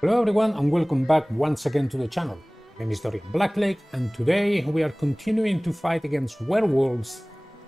Hello everyone and welcome back once again to the channel. My name is Dorian Blacklake and today we are continuing to fight against werewolves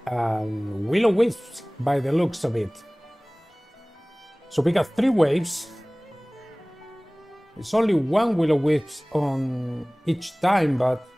and will-o-wisps by the looks of it. So we got three waves. It's only one will-o-wisp on each time but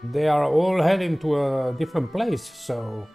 they are all heading to a different place so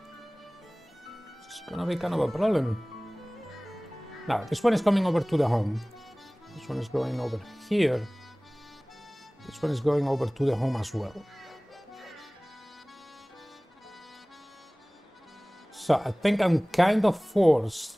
it's gonna be kind of a problem. Now this one is coming over to the home. This one is going over here. This one is going over to the home as well. So I think I'm kind of forced.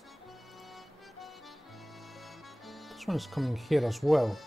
This one is coming here as well.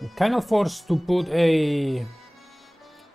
I'm kind of forced to put a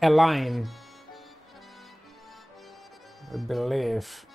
a line. I believe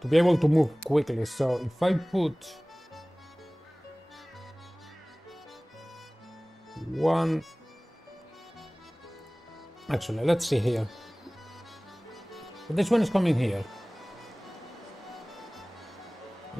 to be able to move quickly. So if I put one. Actually let's see here. This one is coming here.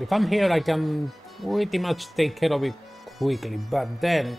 If I'm here I can pretty much take care of it quickly. But then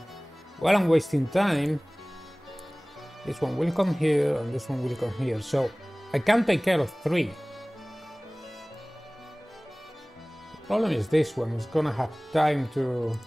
while I'm wasting time this one will come here and this one will come here. So I can take care of three. The problem is this one is gonna have time to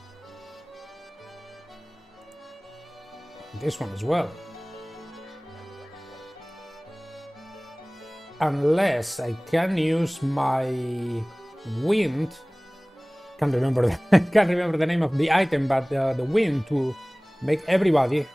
this one as well. Unless I can use my wind, can't remember the, can't remember the name of the item, but uh, the wind to make everybody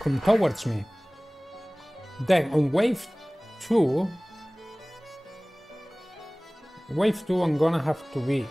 come towards me. Then on wave two, wave two, I'm gonna have to be.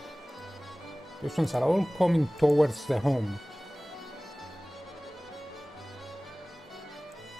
These ones are all coming towards the home.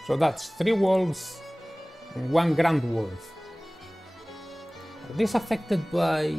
So that's three wolves and one grand wolf. These affected by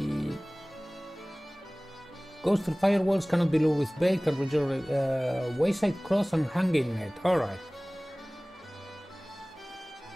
Ghost through firewalls cannot be lured with bait, can regenerate uh, wayside cross and hanging net. Alright.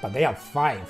But they are five.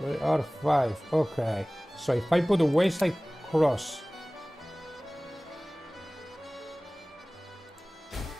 They are five. Okay. So if I put a wayside cross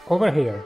over here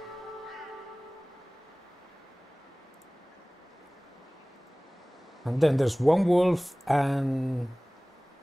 And then there's one wolf and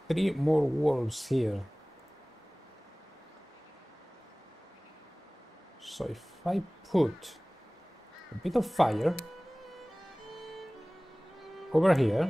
three more wolves here. So if I put a bit of fire over here,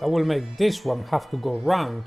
that will make this one have to go round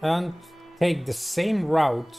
and take the same route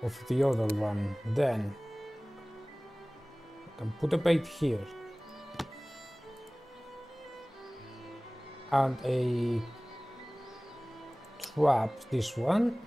of the other one. Then can put a bait here. And a trap, this one.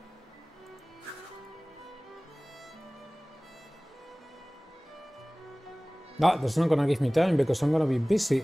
No, that's not gonna give me time because I'm gonna be busy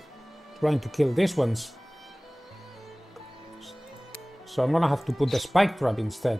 trying to kill these ones. So I'm gonna have to put the spike trap instead.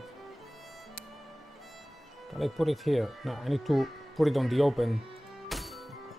Can I put it here? No, I need to put it on the open.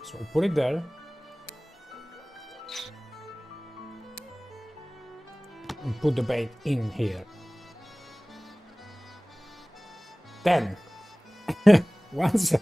So we put it there. And put the bait in here. Then, once,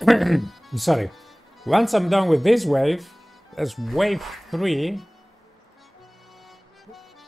sorry, once I'm done with this wave, that's wave three.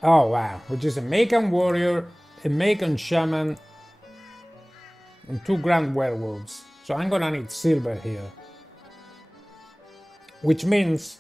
Oh wow, which is a Macan warrior, a Macan shaman, and two grand werewolves. So I'm gonna need silver here which means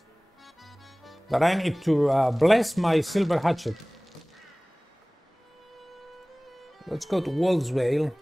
that I need to uh, bless my silver hatchet. Let's go to Wolfsvale.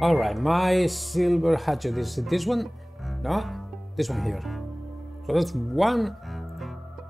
Alright, my silver hatchet is this one? No, this one here. So that's one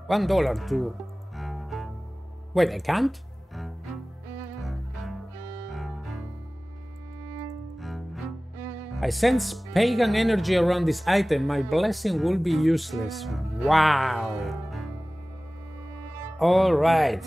one dollar to wait, I can't? I sense pagan energy around this item. My blessing will be useless. Wow. All right.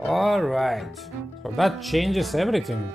Alright, so that changes everything.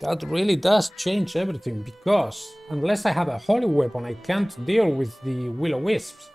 That really does change everything because unless I have a holy weapon I can't deal with the will-o-wisps.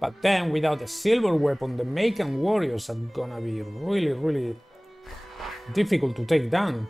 But then without a silver weapon the Macan warriors are gonna be really really difficult to take down.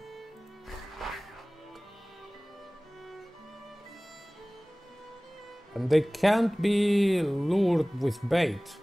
And they can't be lured with bait.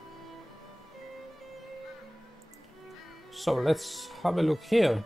So let's have a look here.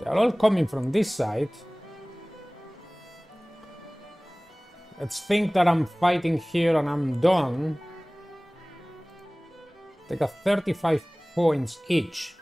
They are all coming from this side. Let's think that I'm fighting here and I'm done. They got 35 points each.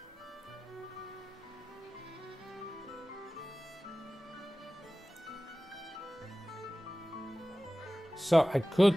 So I could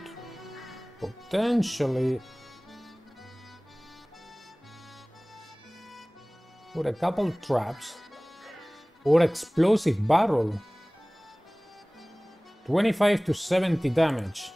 potentially put a couple traps or explosive barrel 25 to 70 damage.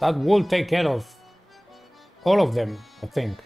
That will take care of all of them I think.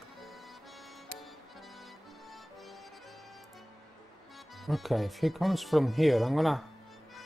Okay if he comes from here I'm gonna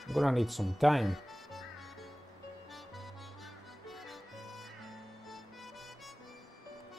I'm gonna need some time.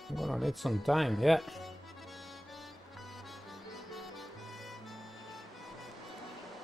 I'm gonna need some time, yeah.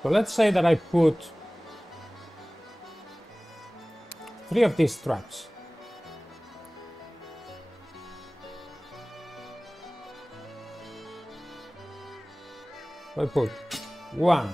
So let's say that I put three of these traps. I put one,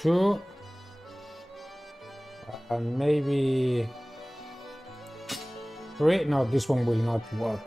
two, and maybe Three? No, this one will not work.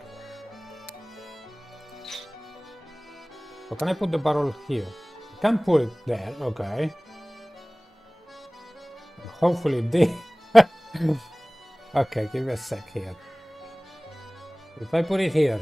So can I put the barrel here? I can put it there, okay. Hopefully this... okay, give me a sec here. If I put it here...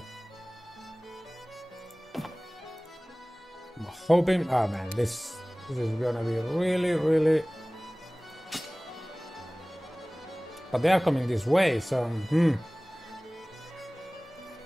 I'm hoping... Oh man, this, this is gonna be really, really But they are coming this way, so... Hmm.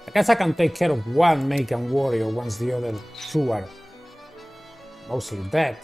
I guess I can take care of one Macan warrior once the other two are mostly dead.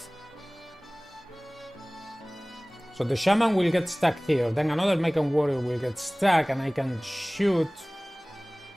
So the shaman will get stuck here, then another Macan warrior will get stuck and I can shoot...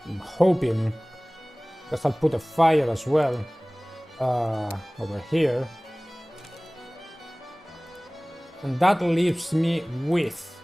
I'm hoping... Because I'll put a fire as well uh, over here. And that leaves me with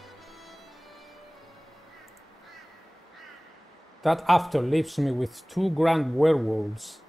That after leaves me with two grand werewolves.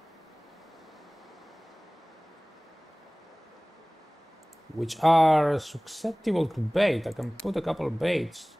Which are susceptible to bait. I can put a couple of baits.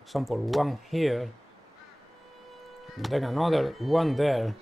For example, one here. Then another one there.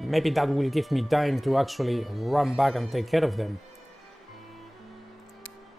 Maybe that will give me time to actually run back and take care of them.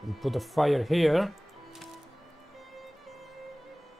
And put a fire here.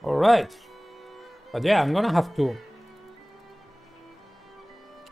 Alright. But yeah, I'm gonna have to...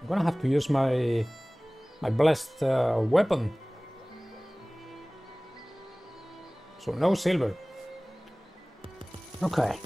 I'm gonna have to use my... my blessed uh, weapon. So no silver. Okay.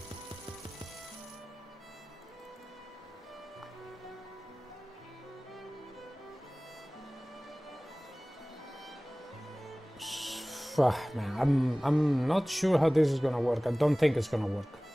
Man, I'm I'm not sure how this is gonna work. I don't think it's gonna work.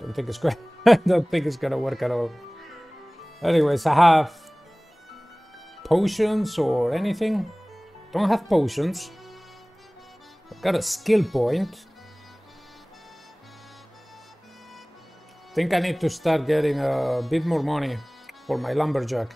Don't think it's. I don't think it's gonna work at all. Anyways, I have potions or anything. Don't have potions. I've got a skill point. Think I need to start getting a bit more money for my lumberjack.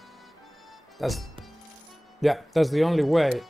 That's yeah, that's the only way.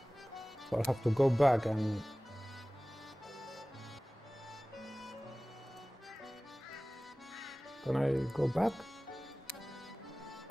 I'll have to go back and Can I go back?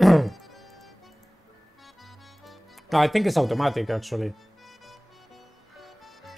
no, I think it's automatic actually.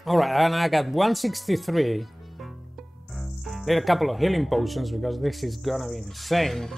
Alright, and I got 163. Need a couple of healing potions because this is gonna be insane.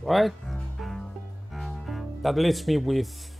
Right? That leaves me with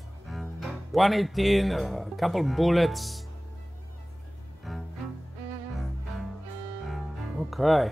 118, a couple bullets. Okay.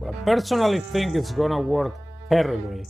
Well, I personally think it's gonna work terribly.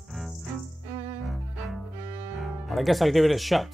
But I guess I'll give it a shot.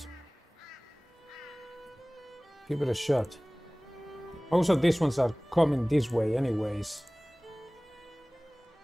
Give it a shot. Also, these ones are coming this way anyways.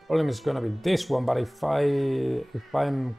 Problem is gonna be this one, but if I if I'm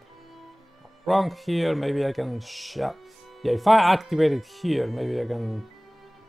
wrong here, maybe I can shut. Yeah, if I activate it here, maybe I can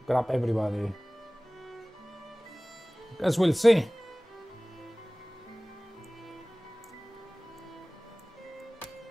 grab everybody. Guess we'll see.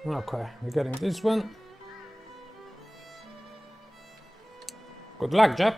Okay, we're getting this one. Good luck, Jack.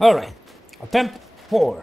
All right, attempt four.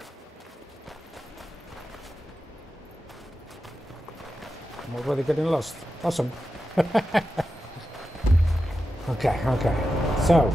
I'm already getting lost. Awesome. okay, okay. So,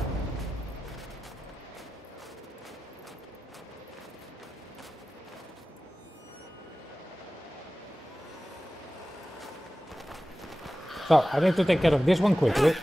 So I need to take care of this one quickly.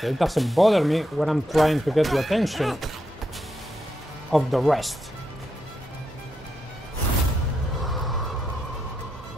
So it doesn't bother me when I'm trying to get the attention of the rest.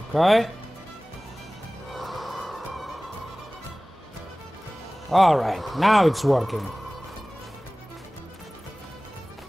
Okay. Alright, now it's working.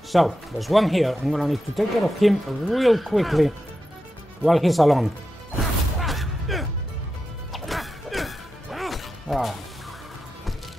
So, there's one here. I'm gonna need to take care of him real quickly while he's alone. Ah.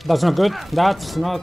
That's not good. That's not...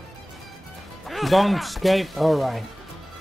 Don't escape. Alright.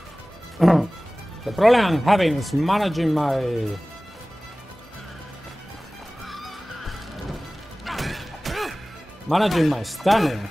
the problem I'm having is managing my... Managing my stamina.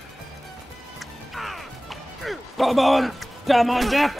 Come on! Come on, Jack!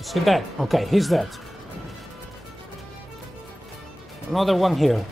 Is he dead? Okay, he's dead. Another one here.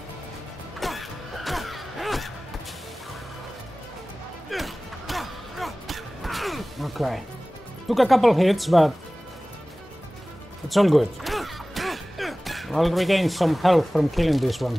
Okay. Took a couple hits, but it's all good. I'll regain some health from killing this one.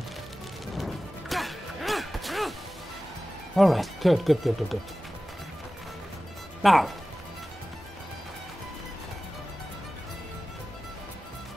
Alright, good, good, good, good, good. Now,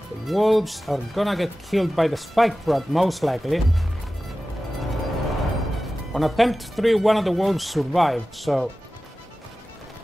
the wolves are gonna get killed by the spike trap, most likely. On attempt 3, one of the wolves survived, so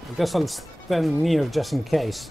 I guess I'll stand near just in case.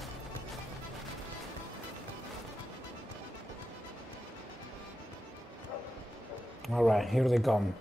Alright, here they come.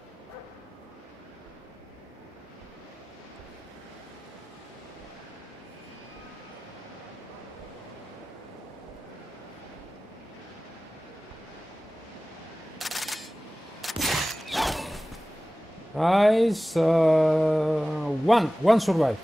Guys, uh, one, one survived.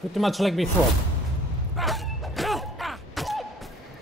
Pretty much like before.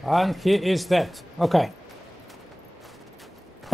And he is dead. Okay.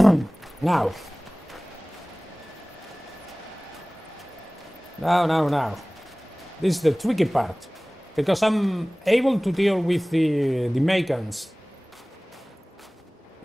now. Now, now, now. This is the tricky part. Because I'm able to deal with the, the Mechans.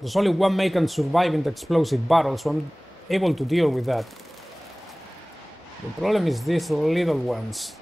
There's only one Mekan surviving the explosive battle, so I'm able to deal with that. The problem is these little ones.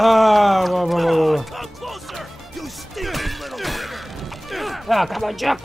Ah, whoa, whoa, whoa, whoa. Come closer, you stinking little critter! Ah, come on, Jack!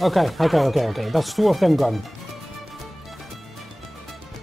Okay, okay, okay, okay. That's two of them gone.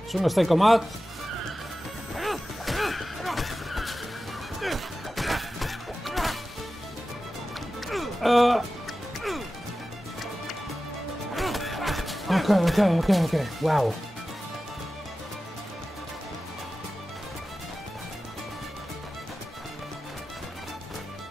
As soon as they come out. wow.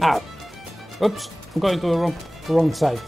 Ow. Oops, I'm going to the wrong, wrong side.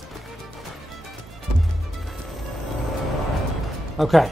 Okay.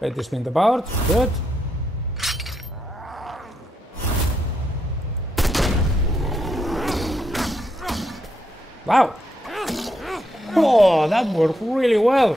Wait, this the board. Good. Wow. Oh, that worked really well.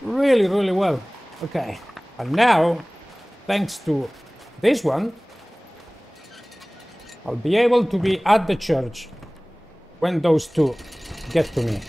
Really, really well. Okay. And now, thanks to this one, I'll be able to be at the church when those two get to me.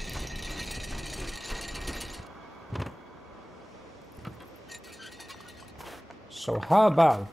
So how about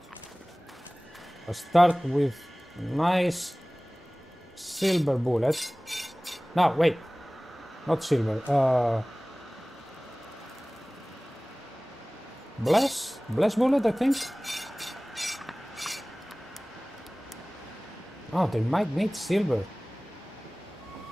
I start with nice silver bullet. No, wait, not silver. Uh, bless, bless bullet, I think. Oh, they might need silver.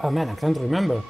Oh man, I can't remember.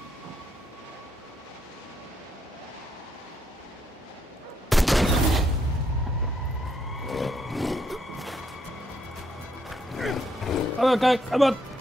Okay, come on.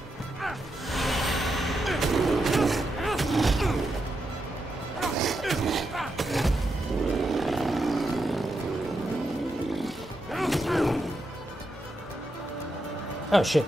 Oh shit.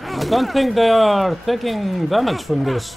I don't think they are taking damage from this.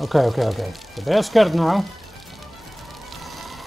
Okay, okay, okay. So they're scared now.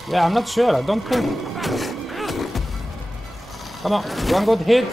Yeah, I'm not sure. I don't think... Come on, one good hit.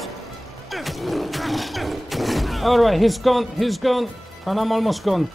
Alright, he's gone, he's gone. And I'm almost gone.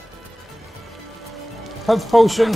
Health potion.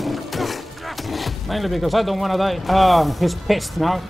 Mainly because I don't want to die. Ah, he's pissed now.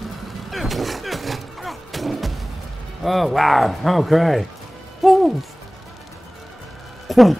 Oh, wow. Okay. Woo.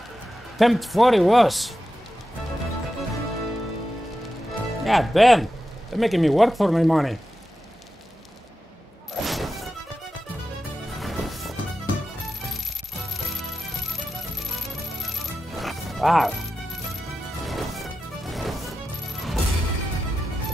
Tempt 40 was. Yeah, damn. They're making me work for my money. Wow.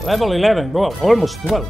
Level 11, well, almost 12.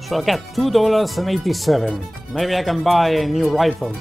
So I got $2.87. Maybe I can buy a new rifle.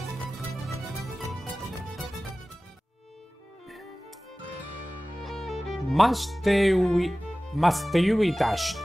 Mashteuiatsh.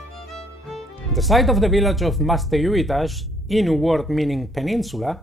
The site of the village of Mashteuiatsh, Innu word meaning peninsula,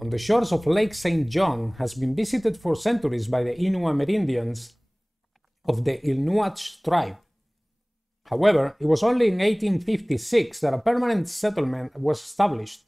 on the shores of Lake St. John has been visited for centuries by the Innu Amerindians of the Inuit tribe. However, it was only in 1856 that a permanent settlement was established.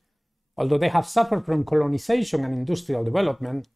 Although they have suffered from colonization and industrial development,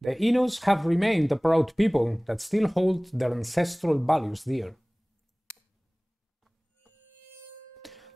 the Innus have remained a proud people that still hold their ancestral values dear.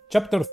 Chapter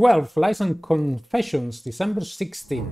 12 Lies and Confessions, December 16.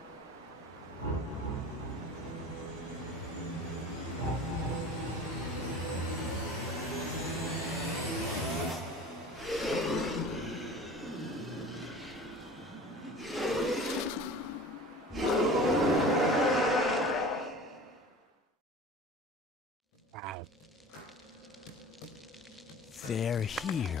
They're here.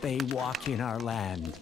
They walk in our land.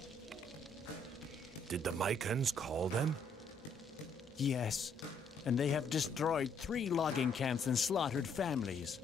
Did the Mycans call them? Yes, and they have destroyed three logging camps and slaughtered families.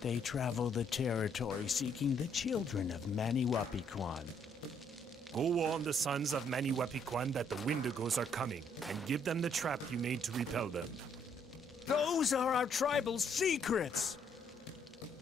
They travel the territory seeking the children of Maniwapiquan. Go warn the sons of Maniwapiquan that the Wendigos are coming, and give them the trap you made to repel them. Those are our tribal secrets!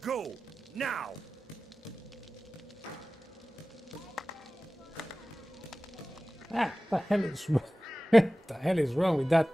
Go, now! The hell is the hell is wrong with that?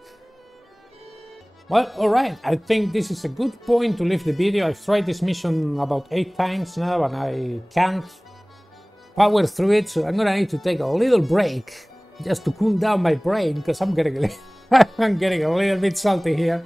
Well, alright, I think this is a good point to leave the video. I've tried this mission about 8 times now and I can't power through it, so I'm gonna need to take a little break just to cool down my brain because I'm getting a I'm getting a little bit salty here.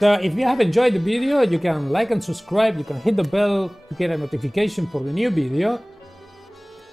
So if you have enjoyed the video, you can like and subscribe, you can hit the bell to get a notification for the new video.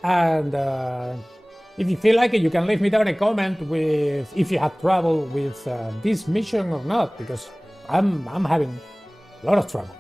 And uh, if you feel like it, you can leave me down a comment with if you had trouble with uh, this mission or not, because I'm, I'm having a lot of trouble.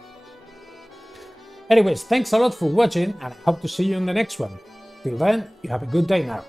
Anyways, thanks a lot for watching and I hope to see you in the next one. Till then, you have a good day now.